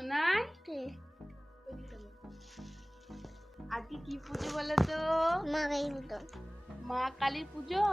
সোনাই আজকে কি পুজো বলো তো মা গাই বুতো মা কালী পুজো?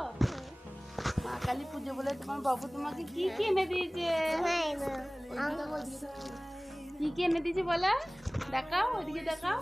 মা কালী পুজো বলে তোমার বাবু তোমাকে কি কি এনে দিয়েছে? মাই কি কি এনে দিয়েছে বলো? দেখাও ওইদিকে দেখাও।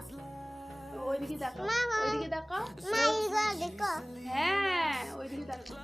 ওইদিকে দেখাও। ওইদিকে দেখাও। হ্যাঁ ওইদিকে দেখাও।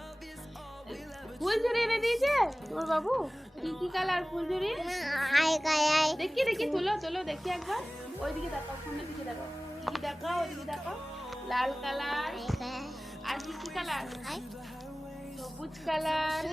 ফুলঝুরি এনে দিয়েছে তোমার বাবু? কি কি কালার গাই আই দেখি দেখি তুলো তুলো দেখি একবার ওইদিকে দেখাও সামনের দিকে দেখো কি দেখাও ওইদিকে দেখাও লাল কালার আর কি কি কালার সবুজ কালার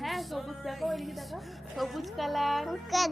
হ্যাঁ সবুজ দেখো ওইদিকে দেখো সবুজ কালার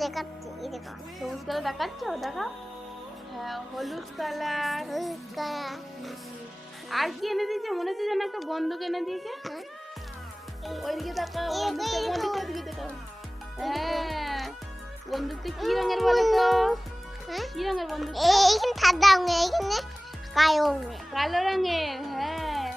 দেখাচ্ছি দেখো সবুজ কালার দেখাচ্ছ দেখাও হ্যাঁ হলুদ কালার আর কি এনে দিয়েছে? মনে হচ্ছে যেন একটা বন্দুক এনে দিয়েছে। ওইদিকে এই বন্দুকটা দেখো। বন্দুকটা কি রঙের বলো তো? হ্যাঁ? কি রঙের বন্দুক এইখানে সাদা রঙের এইখানে কালো রঙের। কালো রঙের হ্যাঁ।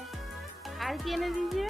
আর কি এনে দিয়েছে?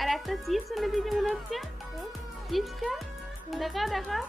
আর একটা চিপস এনে দিয়েছে মনে হচ্ছে। চিপসটা দেখাও দেখাও।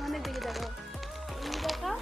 মনে দিকে দেখাও। দেখাও।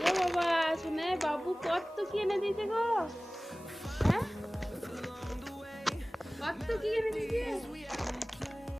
এ বাবা শুনে বাবু কত কি এনে দিয়েছে গো? হ্যাঁ? কত কি এনে দিয়েছে?